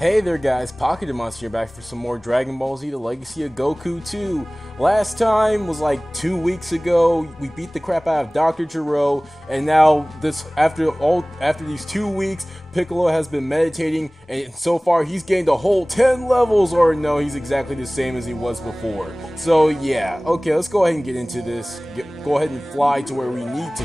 Hey there guys, Pocketa Monsta here back for some more Dragon Ball Z The Legacy of Goku 2. Last time was like two weeks ago, we beat the crap out of Dr. Gero, and now this after all after these two weeks, Piccolo has been meditating, and so far he's gained a whole 10 levels, or no, he's exactly the same as he was before. So yeah, okay, let's go ahead and get into this. Get, go ahead and fly to where we need to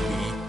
be.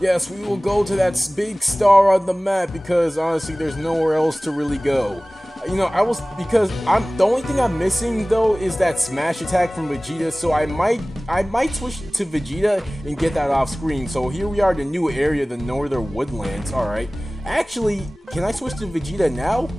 Yes, we will go to that big star on the map because honestly, there's nowhere else to really go. You know, I was because I'm the only thing I'm missing though is that smash attack from Vegeta, so I might I might switch to Vegeta and get that off screen. So here we are, the new area, the Northern Woodlands. All right, actually, can I switch to Vegeta now?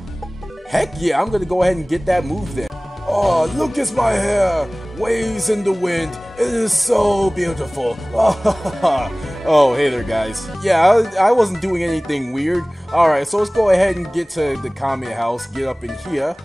Heck yeah, I'm gonna go ahead and get that move then. Oh, look at my hair, waves in the wind. It is so beautiful. Oh, Oh, hey there, guys. Yeah, I, I, wasn't doing anything weird. Alright, so let's go ahead and get to the Kame house, get up in here,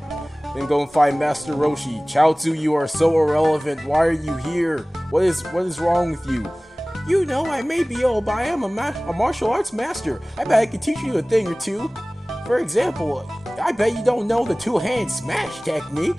and go and find Master Roshi. Chaozu, you are so irrelevant. Why are you here? What is what is wrong with you? You know, I may be old, but I am a, a martial arts master. I bet I can teach you a thing or two. For example, I bet you don't know the two-hand smash technique.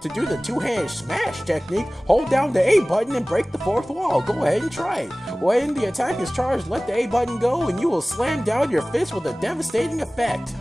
To do the two-hand smash technique, hold down the A button and break the fourth wall. Go ahead and try it. When the attack is charged, let the A button go and you will slam down your fist with a devastating effect.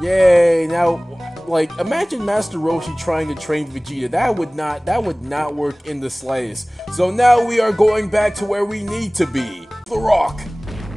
Yay! Now, like, imagine Master Roshi trying to train Vegeta. That would not, that would not work in the slightest. So now we are going back to where we need to be. The Rock!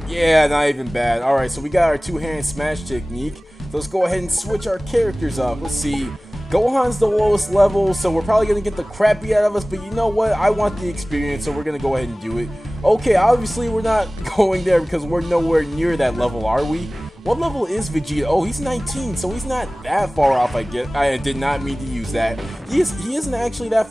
Yeah, not even bad. Alright, so we got our two-hand smash technique. So let's go ahead and switch our characters up. Let's see. Gohan's the lowest level, so we're probably going to get the crappy out of us, but you know what? I want the experience, so we're going to go ahead and do it. Okay, obviously we're not going there because we're nowhere near that level, are we? What level is Vegeta? Oh, he's 19, so he's not that far off, I get. I did not mean to use that. He, is, he isn't actually that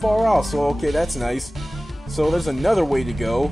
far off, so okay, that's nice. So there's another way to go.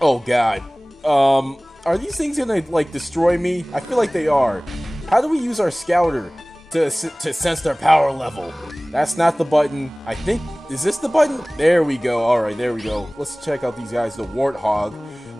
Oh, God. Um, are these things gonna, like, destroy me? I feel like they are. How do we use our scouter? To, to sense their power level. That's not the button. I think, is this the button? There we go. All right, there we go. Let's check out these guys, the Warthog.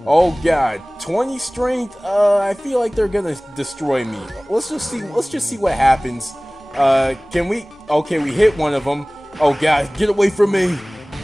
Oh god, 20 strength. Uh, I feel like they're gonna destroy me. Let's just see. Let's just see what happens. Uh, can we? Okay, we hit one of them. Oh god, get away from me.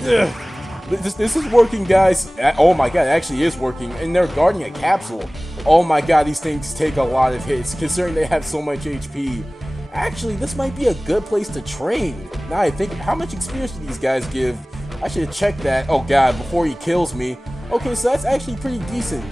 Ugh. This, this is working, guys. Oh my god, it actually is working. And they're guarding a capsule. Oh my god, these things take a lot of hits, considering they have so much HP. Actually, this might be a good place to train. Now I think, how much experience do these guys give? I should checked that. Oh god, before he kills me. Okay, so that's actually pretty decent.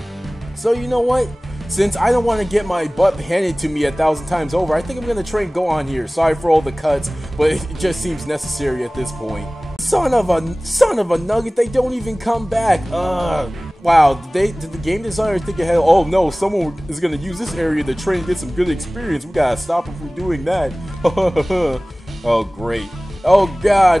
So you know what? Since I don't want to get my butt handed to me a thousand times over, I think I'm going to train Gohan here. Sorry for all the cuts, but it just seems necessary at this point. Son of a son of a nugget, they don't even come back. Uh wow, they did the game designer think ahead? Oh no, someone is gonna use this area to train and get some good experience. We gotta stop them from doing that. oh great. Oh god,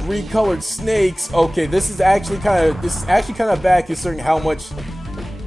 recolored snakes. Okay, this is actually kind of this is actually kind of bad considering how much.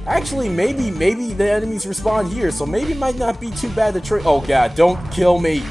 Actually, maybe maybe the enemies respond here, so maybe it might not be too bad to train. Oh god, don't kill me.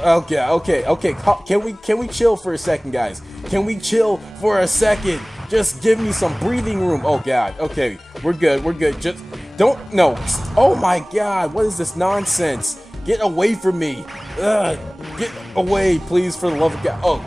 Okay, okay, okay. Can we can we chill for a second, guys? Can we chill for a second? Just give me some breathing room. Oh god. Okay, we're good. We're good. Just don't no. Oh my god. What is this nonsense? Get away from me. Ugh, get away, please, for the love of God. Oh,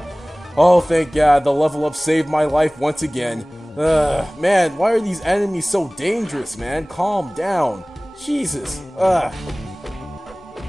oh, thank God. The level up saved my life once again. Ugh, man, why are these enemies so dangerous, man? Calm down. Jesus. Ugh.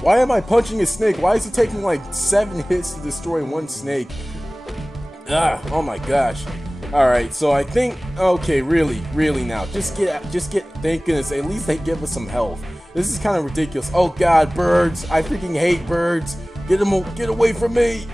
Why am I punching a snake? Why is he taking like seven hits to destroy one snake? Oh my gosh. Alright, so I think, okay, really, really now, just get, just get, thank goodness, at least they give us some health. This is kind of ridiculous. Oh god, birds, I freaking hate birds. Get them, get away from me.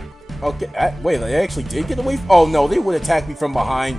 Okay, uh, wait, they actually did get away? oh no, they would attack me from behind.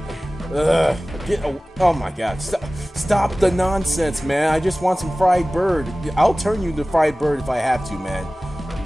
Ugh, get, oh my god, stop, stop the nonsense, man. I just want some fried bird. I'll turn you into fried bird if I have to, man.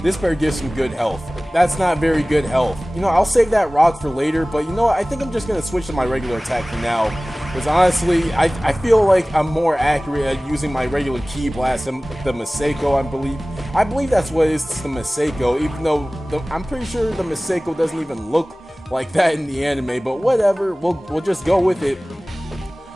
This better give some good health. That's not very good health. You know, I'll save that rock for later, but you know what? I think I'm just going to switch to my regular attack for now. Because honestly, I, I feel like I'm more accurate at using my regular Ki blast than the Masenko, I believe. I believe that's what it is the Masenko, even though the, I'm pretty sure the Masenko doesn't even look like that in the anime, but whatever, we'll, we'll just go with it.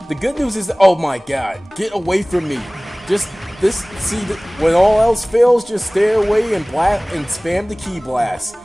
The good news is, oh my god, get away from me. Just this see when all else fails, just stay away and blast and spam the ki blast.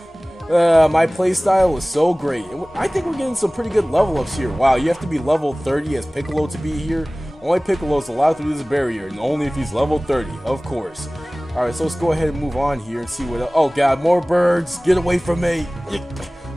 Uh, my playstyle is so great. I think we're getting some pretty good level ups here. Wow, you have to be level 30 as Piccolo to be here. Only Piccolo is allowed through this barrier, and only if he's level 30, of course. Alright, so let's go ahead and move on here and see what... Oh god, more birds! Get away from me!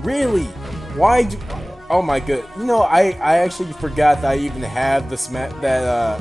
Really? Why do... Oh my god. You know, I, I actually forgot that I even had the smack... That, uh...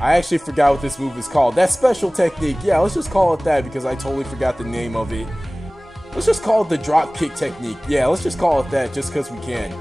I actually forgot what this move is called. That special technique. Yeah, let's just call it that because I totally forgot the name of it. Let's just call it the drop kick technique. Yeah, let's just call it that just because we can.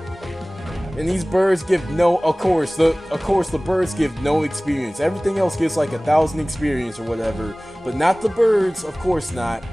And these birds give no, of course, the of course the birds give no experience. Everything else gives like a thousand experience or whatever, but not the birds, of course not.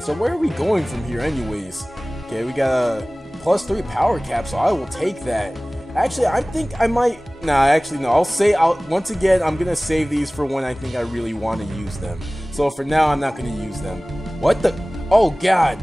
So where are we going from here anyways? Okay, we got a plus three power cap, so I will take that. Actually, I think I might, nah, actually no, I'll say, I'll, once again, I'm gonna save these for when I think I really want to use them. So for now, I'm not gonna use them. What the, oh god.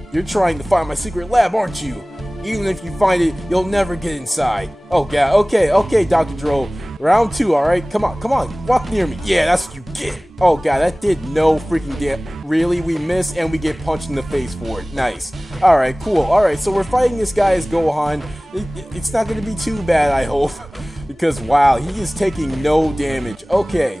You're trying to find my secret lab, aren't you? Even if you find it, you'll never get inside. Oh, God. Okay, okay, Dr. Gero. Round two, alright? Come on, come on. Walk near me. Yeah, that's what you get. Oh, God, that did no freaking damn. Really? We miss and we get punched in the face for it. Nice. Alright, cool. Alright, so we're fighting this guy as Gohan. It, it, it's not going to be too bad, I hope. because, wow, he is taking no damage. Okay,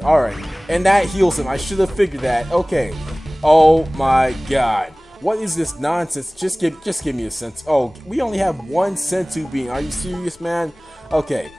alright. And that heals him. I should have figured that. Okay. Oh, my God. What is this nonsense? Just give just give me a sense. Oh, we only have one senzu bean. Are you serious, man? Okay.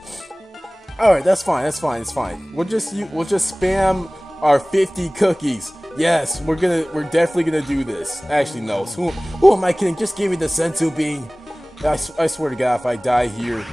Alright, that's fine, that's fine, it's fine. We'll just we'll just spam our 50 cookies. Yes, we're gonna we're definitely gonna do this. Actually no. Who, who am I kidding? Just give me the senzu bean. I, I swear to God if I die here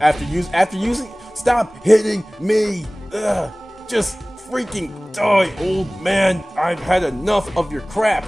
after use after using stop hitting me. Ugh, just freaking die, old man. I've had enough of your crap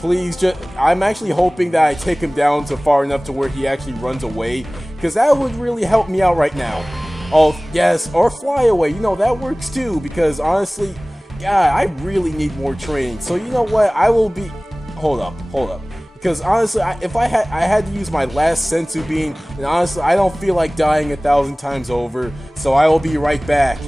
please just i'm actually hoping that i take him down to far enough to where he actually runs away because that would really help me out right now. Oh yes or fly away. You know that works too because honestly yeah i really need more training. So you know what? I will be hold up hold up. Because honestly I, if i had i had to use my last senzu bean and honestly i don't feel like dying a thousand times over so i will be right back.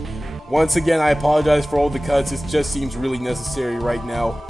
Once again i apologize for all the cuts. It just seems really necessary right now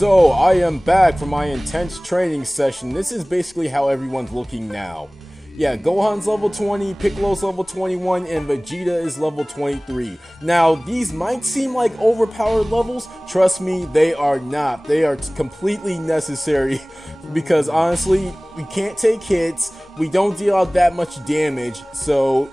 so, I am back from my intense training session. This is basically how everyone's looking now. Yeah, Gohan's level 20, Piccolo's level 21, and Vegeta is level 23. Now, these might seem like overpowered levels. Trust me, they are not. They are completely necessary because honestly, we can't take hits, we don't deal out that much damage, so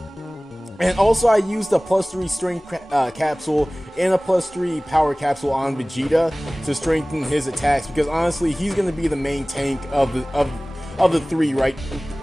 and also, I used a plus 3 strength uh, capsule and a plus 3 power capsule on Vegeta to strengthen his attacks because honestly, he's going to be the main tank of the of of the three right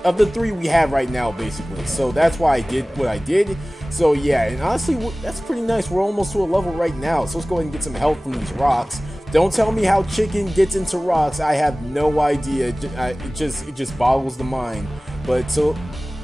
of the three we have right now basically. So that's why I did what I did. So yeah, and honestly, that's pretty nice. We're almost to a level right now. So let's go ahead and get some help from these rocks. Don't tell me how chicken gets into rocks. I have no idea. It just it just boggles the mind. But so,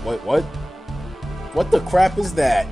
what what? What the crap is that?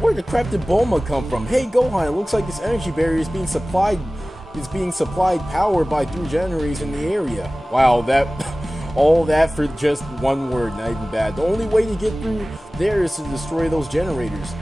Where the crap did Bulma come from? Hey Gohan, it looks like this energy barrier is being supplied is being supplied power by three generators in the area. Wow, that all that for just one word, not even bad. The only way to get through there is to destroy those generators.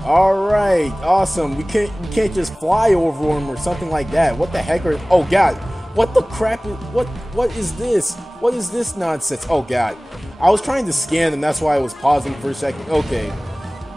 Alright, awesome. We can't we can't just fly over them or something like that. What the heck are oh god. What the crap is what what is this? What is this nonsense? Oh god. I was trying to scan them, that's why I was pausing for a second. Okay.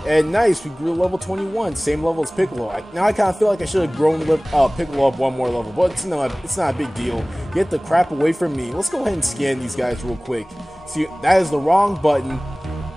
And nice, we grew level 21, same level as Piccolo. I, now I kind of feel like I should have grown uh, Piccolo up one more level, but it's not, it's not a big deal. Get the crap away from me. Let's go ahead and scan these guys real quick. See, that is the wrong button.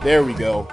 There we go.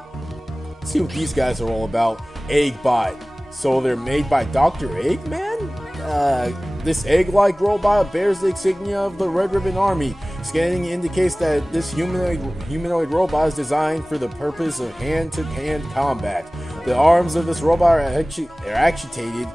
See what these guys are all about. Eggbot. So they're made by Dr. Eggman? Uh, this egg-like robot bears the insignia of the Red Ribbon Army. Scanning indicates that this humanoid humanoid robot is designed for the purpose of hand-to-hand -hand combat. The arms of this robot are, actu are actuated,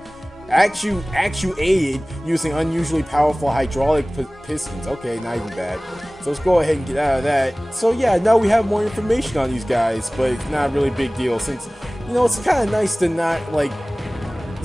actu actuated using unusually powerful hydraulic pistons. Okay, not even bad. So let's go ahead and get out of that. So yeah, now we have more information on these guys, but it's not really a big deal since, you know, it's kind of nice to not, like,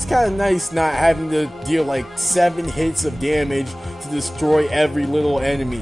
it's kind of nice not having to deal like seven hits of damage to destroy every little enemy.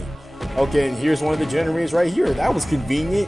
Okay, and here's one of the generators right here. That was convenient.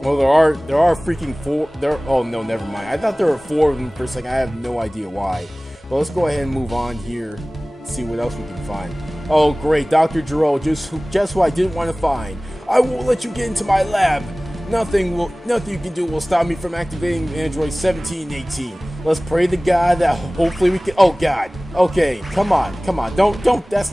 Well, there are there are freaking four. There. Oh no, never mind. I thought there were four of them for a second. I have no idea why. But let's go ahead and move on here. See what else we can find. Oh great, Dr. Gero, just just who I didn't want to find. I won't let you get into my lab. Nothing will, nothing you can do will stop me from activating Android 17 18. Let's pray to God that hopefully we can. Oh God. Okay, come on, come on. Don't, don't. That's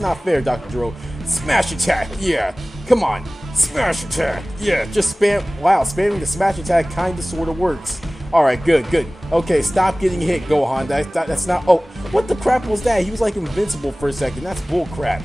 not fair, Dr. Gero. Smash attack. Yeah. Come on. Smash attack. Yeah. Just spam. Wow, spamming the smash attack kind of sort of works. All right, good, good. Okay, stop getting hit, Gohan. That, that, that's not. Oh, what the crap was that? He was like invincible for a second. That's bull crap.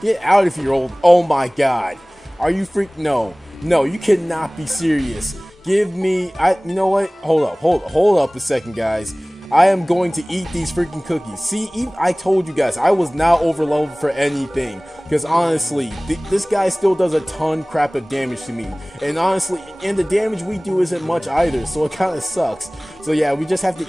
Get out of here, old. Oh my God. Are you freak? No. No, you cannot be serious. Give me, I, you know what? Hold up, hold, hold up a second, guys. I am going to eat these freaking cookies. See, I told you guys, I was not overloaded for anything. Because honestly, th this guy still does a ton crap of damage to me. And honestly, and the damage we do isn't much either, so it kind of sucks. So yeah, we just have to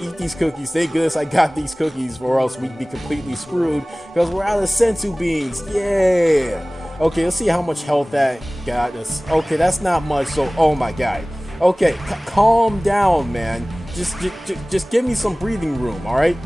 eat these cookies. Thank goodness I got these cookies, or else we'd be completely screwed. Because we're out of senzu beans. Yeah! Okay, let's see how much health that got us. Okay, that's not much, so oh my god. Okay, calm down, man. Just, just, just give me some breathing room, alright?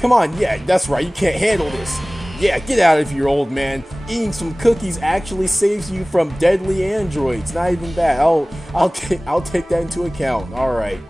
Come on, yeah, that's right, you can't handle this. Yeah, get out of here, old man. Eating some cookies actually saves you from deadly androids. Not even bad. I'll, I'll, I'll take that into account. All right.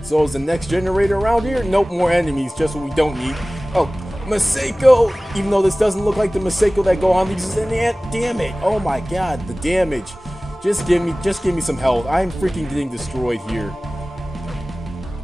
So is the next generator around here? Nope, more enemies. Just what we don't need. Oh, Masenko! Even though this doesn't look like the Masenko that Gohan uses in the damn it! Oh my god, the damage. Just give me just give me some health. I'm freaking getting destroyed here.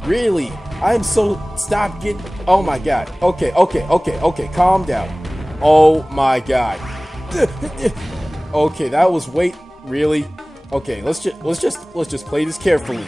Really? I'm so stop getting... oh my god. Okay, okay, okay, okay, calm down. Oh my god. okay, that was wait, really? Okay, let's just let's just let's just play this carefully.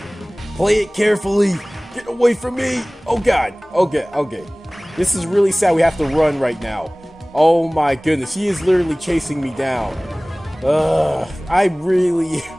Play it carefully. Get away from me. Oh god. Okay, okay. This is really sad. We have to run right now. Oh my goodness. He is literally chasing me down. Ugh. I really...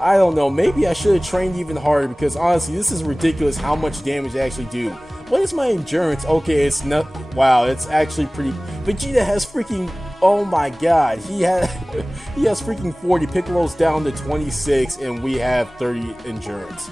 I don't know. Maybe I should have trained even harder because honestly, this is ridiculous how much damage they actually do. What is my endurance? Okay, it's not... Wow, it's actually pretty... Vegeta has freaking... Oh my god, he has he has freaking 40. Piccolo's down to 26, and we have 30 endurance.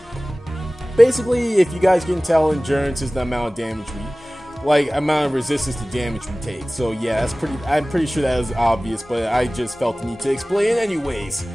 Basically, if you guys can tell, endurance is the amount of damage we like amount of resistance to damage we take. So yeah, that's pretty. I'm pretty sure that is obvious, but I just felt the need to explain anyways.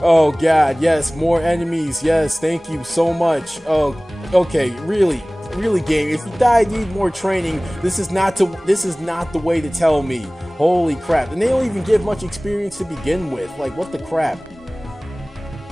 Oh god, yes, more enemies. Yes, thank you so much. Oh, okay, really, really, game. If you die, need more training. This is not to. This is not the way to tell me. Holy crap! And they don't even give much experience to begin with. Like, what the crap?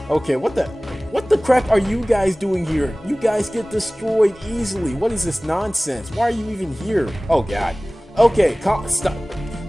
Okay, what the? What the crap are you guys doing here? You guys get destroyed easily. What is this nonsense? Why are you even here? Oh, God. Okay, stop.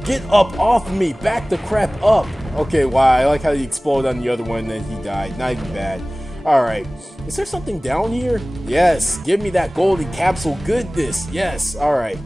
Get up off me. Back the crap up. Okay, wow. I like how he exploded on the other one and then he died. Not even bad. Alright. Is there something down here? Yes. Give me that golden capsule goodness. Yes. Alright.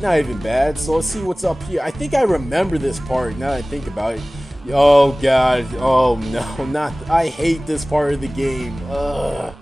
Not even bad. So let's see what's up here. I think I remember this part now that I think about it. Oh god, oh no, not, I hate this part of the game. Ugh.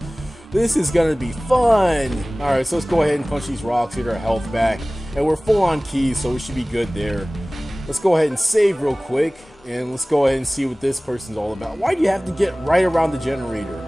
This is gonna be fun! Alright, so let's go ahead and punch these rocks, get our health back. And we're full on keys, so we should be good there. Let's go ahead and save real quick, and let's go ahead and see what this person's all about. Why do you have to get right around the generator?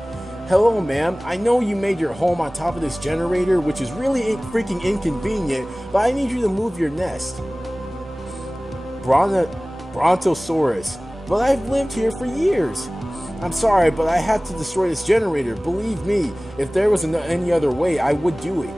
Hello, ma'am. I know you made your home on top of this generator, which is really freaking inconvenient, but I need you to move your nest. Brana Brontosaurus. But I've lived here for years. I'm sorry, but I have to destroy this generator. Believe me, if there was any other way, I would do it.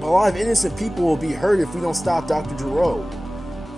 A lot of innocent people will be hurt if we don't stop Dr. Gero.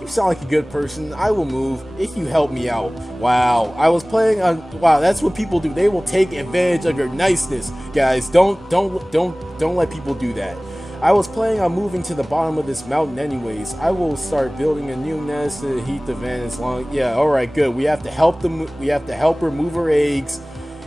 You sound like a good person. I will move if you help me out. Wow, I was playing on. Wow, that's what people do. They will take advantage of your niceness, guys. Don't, don't, don't, don't let people do that. I was planning on moving to the bottom of this mountain anyways. I will start building a new nest to heat the van as long. Yeah, all right, good. We have to help them. We have to help her move her eggs.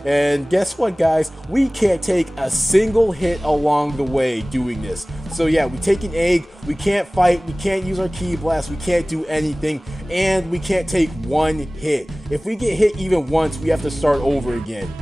And guess what, guys? We can't take a single hit along the way doing this. So yeah, we take an egg. We can't fight. We can't use our ki blast. We can't do anything, and we can't take one hit. If we get hit even once, we have to start over again.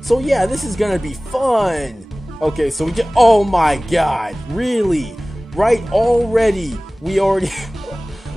So yeah, this is gonna be fun. Okay, so we get. Oh my god, really? Right already? We already.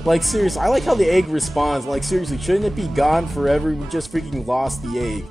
Like, seriously, I like how the egg responds. Like, seriously, shouldn't it be gone forever? We just freaking lost the egg.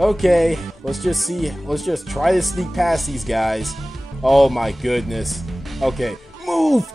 Okay, let's just see. Let's just try to sneak past these guys. Oh my goodness. Okay, move!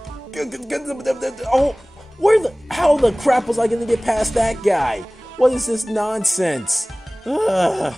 Oh, where the how the crap was I gonna get past that guy? What is this nonsense? Ugh.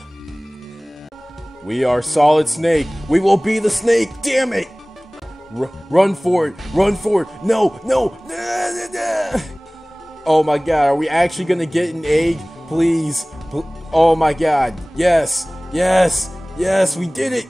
We are Solid Snake. We will be the snake. Damn it! R run for it. Run for it. No, no. Oh my god, are we actually gonna get an egg? Please. Oh my god. Yes. Yes. Yes, we did it.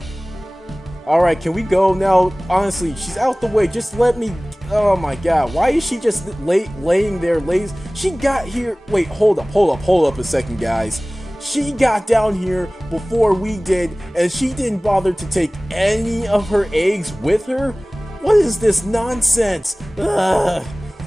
Alright, can we go now? Honestly, she's out the way. Just let me... Oh my god. Why is she just lay, laying there lazy? She got here... Wait, hold up, hold up, hold up a second, guys. She got down here before we did, and she didn't bother to take any of her eggs with her? What is this nonsense? Ugh.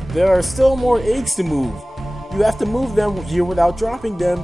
There are still more eggs to move. You have to move them here without dropping them.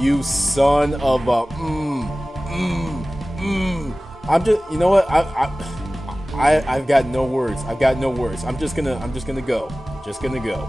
You son of a mmm, mmm, mmm. I'm just, you know what? I, I, I, I've got no words. I've got no words. I'm just gonna, I'm just gonna go. Just gonna go.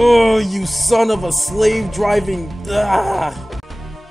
Oh, you son of a slave driving. Ah.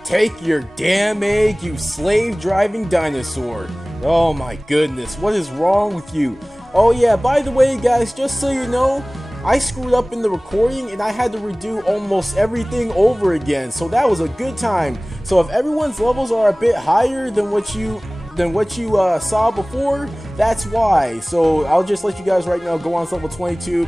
Take your damn egg, you slave driving dinosaur. Oh my goodness, what is wrong with you? Oh yeah, by the way guys, just so you know, I screwed up in the recording and I had to redo almost everything over again, so that was a good time. So if everyone's levels are a bit higher than what you than what you uh, saw before, that's why. So I'll just let you guys right now go on level 22,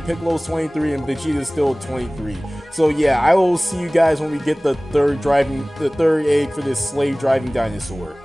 Piccolo's 23, and Vegeta's still 23. So yeah, I will see you guys when we get the third driving, the third egg for this slave driving dinosaur.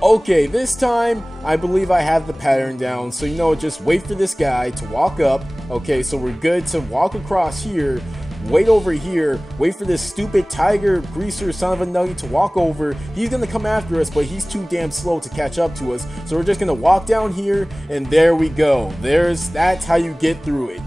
Okay, this time, I believe I have the pattern down, so you know, just wait for this guy to walk up. Okay, so we're good to walk across here, wait over here, wait for this stupid tiger greaser son of a nugget to walk over. He's gonna come after us, but he's too damn slow to catch up to us. So we're just gonna walk down here, and there we go. There's, that's how you get through it.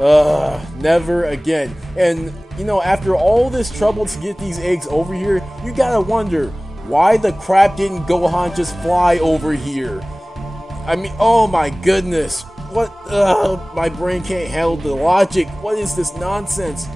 Ugh, never again. And, you know, after all this trouble to get these eggs over here, you gotta wonder, why the crap didn't Gohan just fly over here? I mean, oh my goodness. What? Uh, my brain can't handle the logic. What is this nonsense?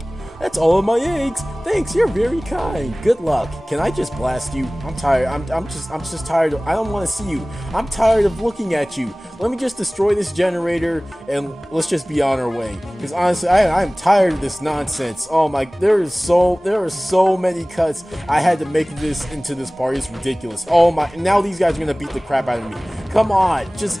That's all of my eggs. Thanks, you're very kind. Good luck. Can I just blast you? I'm tired. I'm, I'm just I'm just tired. I don't want to see you. I'm tired of looking at you. Let me just destroy this generator and let's just be on our way. Because honestly, I, I'm tired of this nonsense. Oh my, there is so there are so many cuts I had to make this into this party. It's ridiculous. Oh my, now these guys are gonna beat the crap out of me. Come on, just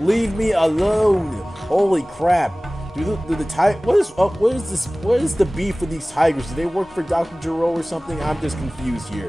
leave me alone. Holy crap. Do the, do the ti- what is uh, what is this what is the beef with these tigers? Do they work for Dr. Gero or something? I'm just confused here.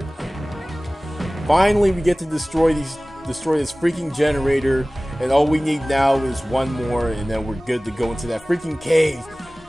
Finally, we get to destroy these destroy this freaking generator, and all we need now is one more, and then we're good to go into that freaking cave.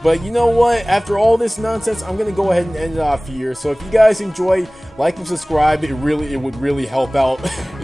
But you know what? After all this nonsense, I'm gonna go ahead and end it off here. So if you guys enjoy, like and subscribe. It really, it would really help out.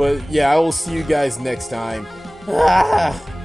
but yeah, I will see you guys next time. Ah.